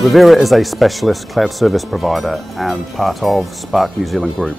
Revera is a specialist cloud service provider and part of Spark New Zealand Group.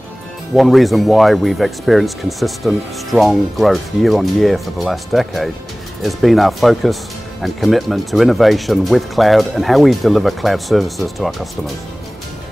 One reason why we've experienced consistent, strong growth year on year for the last decade has been our focus and commitment to innovation with cloud and how we deliver cloud services to our customers.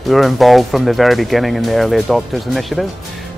We were involved from the very beginning in the Early Adopters Initiative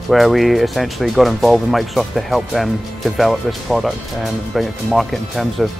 where we essentially got involved with Microsoft to help them develop this product and bring it to market in terms of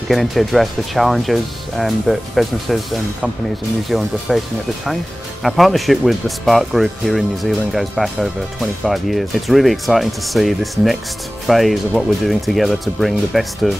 beginning to address the challenges um, that businesses and companies in New Zealand were facing at the time. Our partnership with the Spark Group here in New Zealand goes back over 25 years. It's really exciting to see this next phase of what we're doing together to bring the best of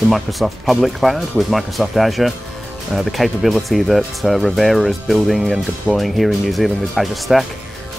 the Microsoft public cloud with Microsoft Azure, uh, the capability that uh, Revera is building and deploying here in New Zealand with Azure Stack,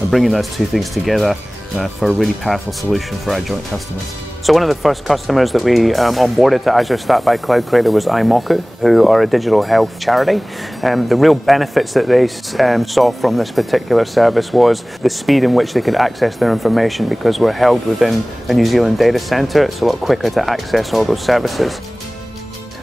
and bringing those two things together uh, for a really powerful solution for our joint customers. So one of the first customers that we um, onboarded to Azure Stack by Cloud Creator was iMoko, who are a digital health charity. Um, the real benefits that they um, saw from this particular service was the speed in which they could access their information because we're held within a New Zealand data centre. It's a lot quicker to access all those services.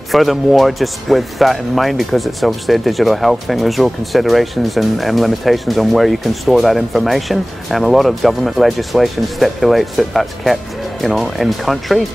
Furthermore, just with that in mind, because it's obviously a digital health thing, there's real considerations and, and limitations on where you can store that information. Um, a lot of government legislation stipulates that that's kept you know, in country.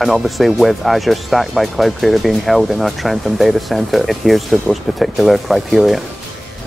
And obviously with Azure Stack by Cloud Creator being held in our Trentham data center, it adheres to those particular criteria.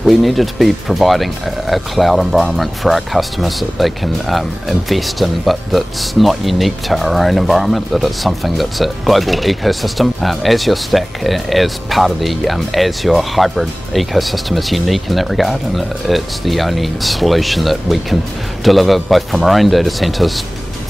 We needed to be providing a, a, cloud environment for our customers that they can um, invest in, but that's not unique to our own environment, that it's something that's a global ecosystem. Um, Azure Stack, as part of the um, Azure hybrid ecosystem, is unique in that regard, and it's the only solution that we can deliver both from our own data centers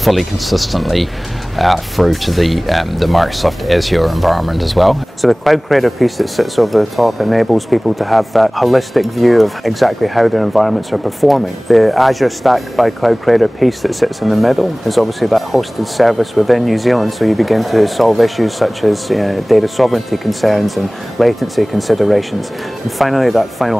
fully consistently uh, through to the, um, the Microsoft Azure environment as well. So the Cloud Creator piece that sits over the top enables people to have that holistic view of exactly how their environments are performing. The Azure Stack by Cloud Creator piece that sits in the middle is obviously that hosted service within New Zealand so you begin to solve issues such as data sovereignty concerns and latency considerations. And finally that final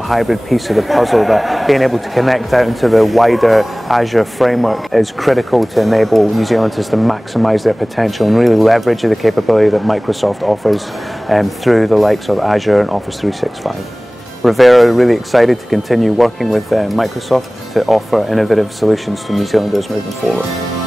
hybrid piece of the puzzle that being able to connect out into the wider Azure framework is critical to enable New Zealanders to maximise their potential and really leverage the capability that Microsoft offers um, through the likes of Azure and Office 365. Revera are really excited to continue working with uh, Microsoft to offer innovative solutions to New Zealanders moving forward.